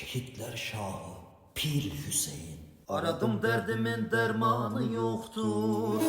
Şehitler Şahı Pir Hüseyin. Aradım derdimin dermanı yoktur.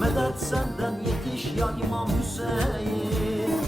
Medet senden yetiş ya İmam Hüseyin.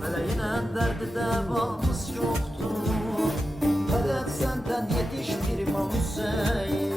Meleğine derdi devamız yoktur. Medet senden yetiş bir İmam Hüseyin.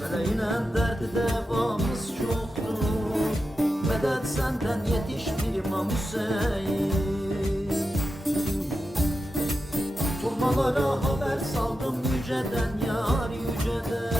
Meleğine derdi devamız yoktur. Medet senden yetiş bir İmam Hüseyin Turmalara haber saldım yüceden yar yüceden.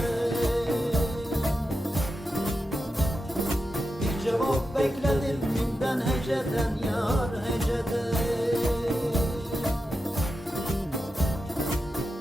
Bir cevap bekledim minden heceden yar heceden.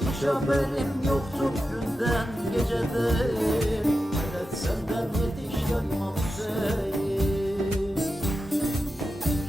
Hiç haberim yoktu günden geceden. Evet senden yetiş ya İmam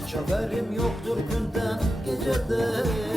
hiç haberim yoktur günden geceden